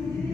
Mm-hmm.